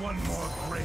one more grave.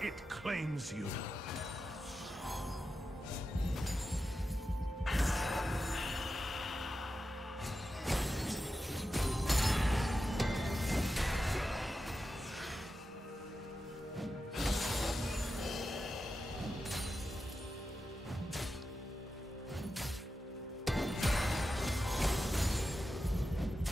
It claims you.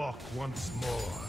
walk once more.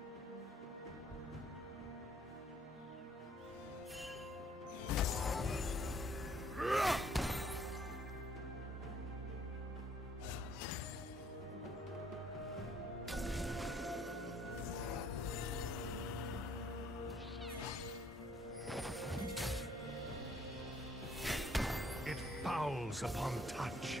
upon touch.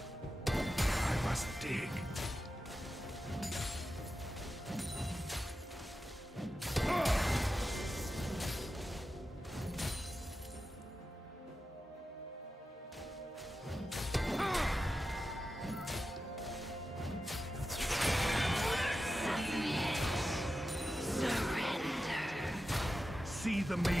the meat.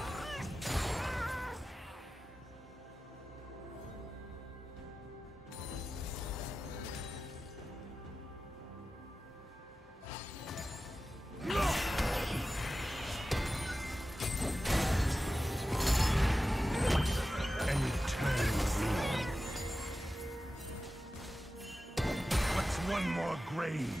grave?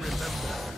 Remember.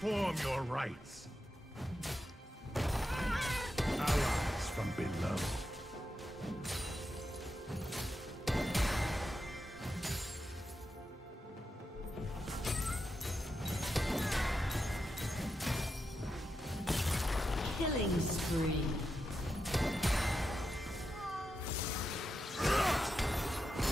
Perform your rites.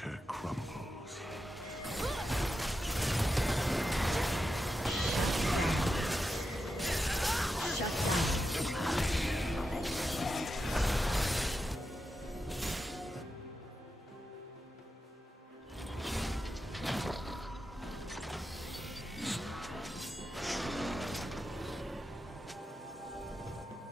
her crumble.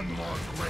One more grave.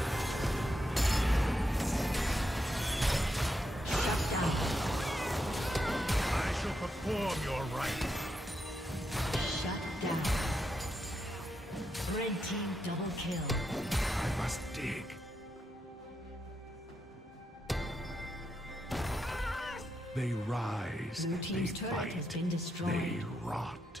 Blue they team's turret fight, has been destroyed. they rot.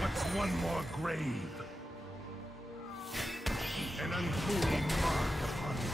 What's one more grave? An unholy mark upon you.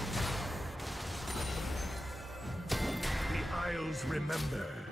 The Isles remember.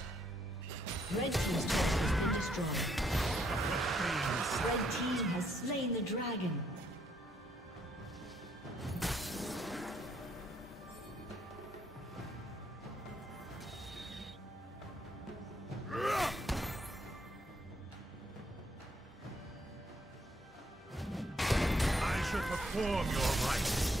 Perform your rites.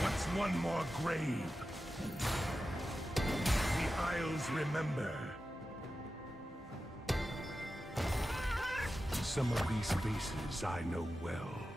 What's one more grave? The Isles remember. Some of these faces I know well.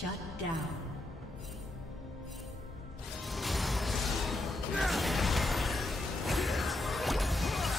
Shut down.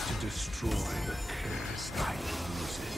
To destroy the curse, I use it.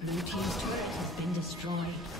Blue team's turret has been destroyed.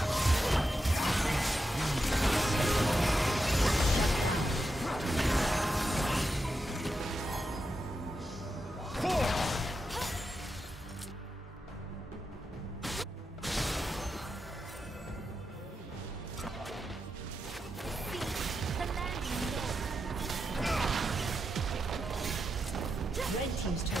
Team's turret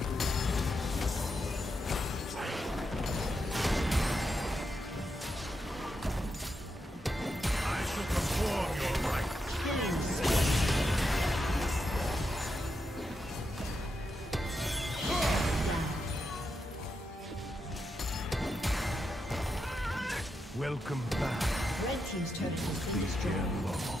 Welcome back. Red team's turret has been destroyed. long.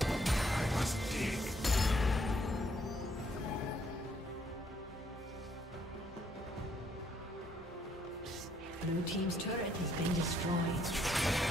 I must dig. Blue team's turret has been destroyed.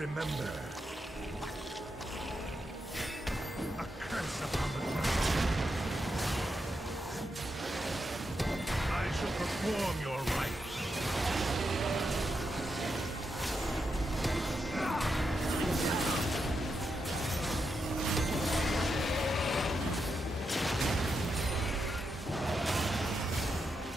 remember.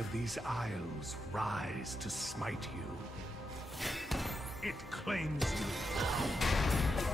of these isles rise to smite you. It claims you.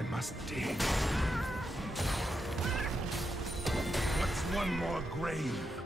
I must dig. What's one more grave?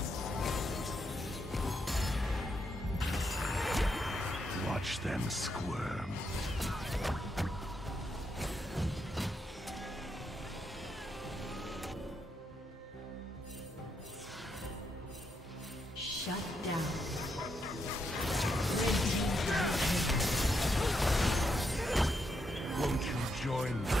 join me.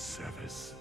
service.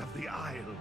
Of the Isles.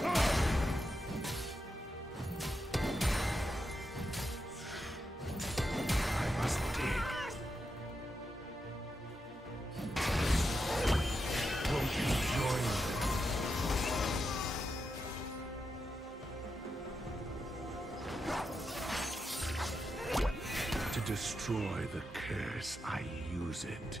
destroy the curse, I use it.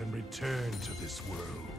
and return to this world.